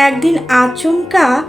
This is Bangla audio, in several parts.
একদিন আচমকা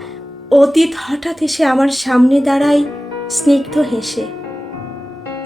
অতীত হঠাৎ এসে আমার সামনে দাঁড়ায়, স্নিগ্ধ হেসে।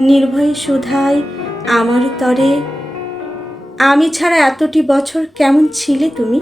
নির্ভয়ে সুধায় আমার তরে, আমি ছাড়া এতটি বছর কেমন ছিলে তুমি?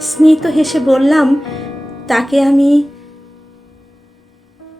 স্মিত হেসে বললাম, তাকে আমি,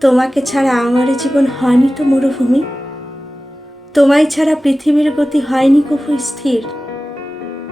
তোমাকে ছাড়া আমার জীবন হয়নি তো মরুভূমি। তোমায় ছাড়া পৃথিবীর গতি হয়নি কভু স্থির।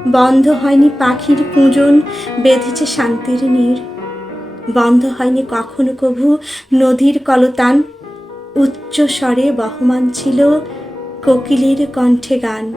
বন্ধ হয়নি পাখির কুঁজন, বেঁধেছে শান্তির নীর। বন্ধ হয়নি কখনো কভু নদীর কলতান। উচ্চ স্বরে বহমান ছিল কোকিলের কণ্ঠে গান।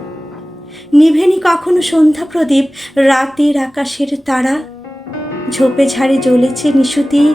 নিভেনি কখনো সন্ধ্যা প্রদীপ, রাতের আকাশের তারা। ঝোপে ঝাড়ে জ্বলেছে নিশুতি,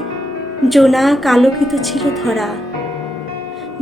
জোনা আলোকিত ছিল ধরা।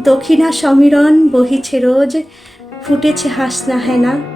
দক্ষিণা সমীরণ বহিছে রোজ, ফুটেছে হাসনা হেনা।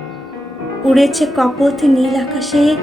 উড়েছে কপথ নীল আকাশে,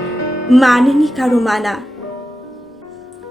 মানেনি কারও মানা।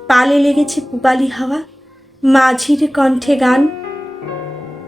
পালে লেগেছে পুবালি হাওয়া, মাঝির কণ্ঠে গান।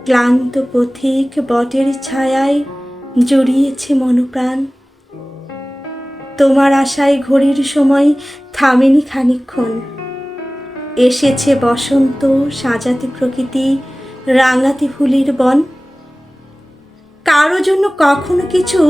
ক্লান্ত পথিক বটের ছায়ায় জড়িয়েছে মনপ্রাণ। তোমার আশায় ঘড়ির সময় থামেনি খানিক্ষণ এসেছে বসন্ত সাজাতে প্রকৃতি, রাঙাতে ফুলের বন। কারও জন্য কখনো কিছু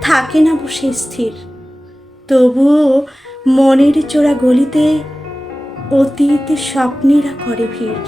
থাকে না বসে স্থির। তবুও মনের চোরা গলিতে অতীত স্বপ্নেরা করে ভিড়।